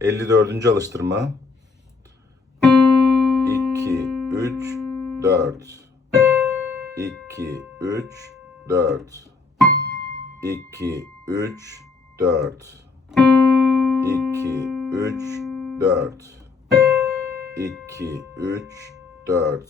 54. alıştırma. 2, 3, 4. 2, 3, 4. 2, 3, 4. 2, 3, 4. 2, 3, 4.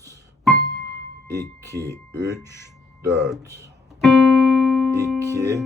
2, 3, 4. 2,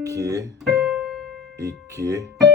2, 2,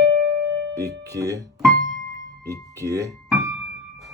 2, 2, 2,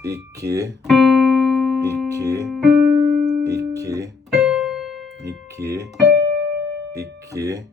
2, 2, 2, 2, 2, 2, 2, 2,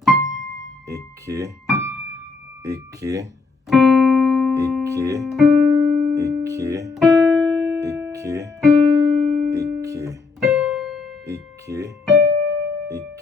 2,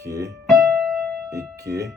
2, 2, 2,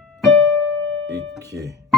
2,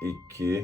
2, 2,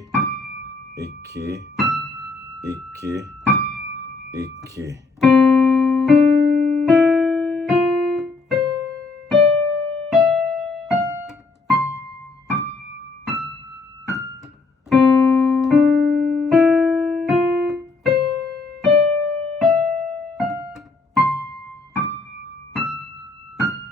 2, 2,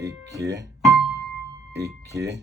2 2 2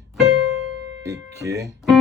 2 3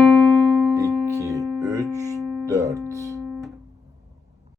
4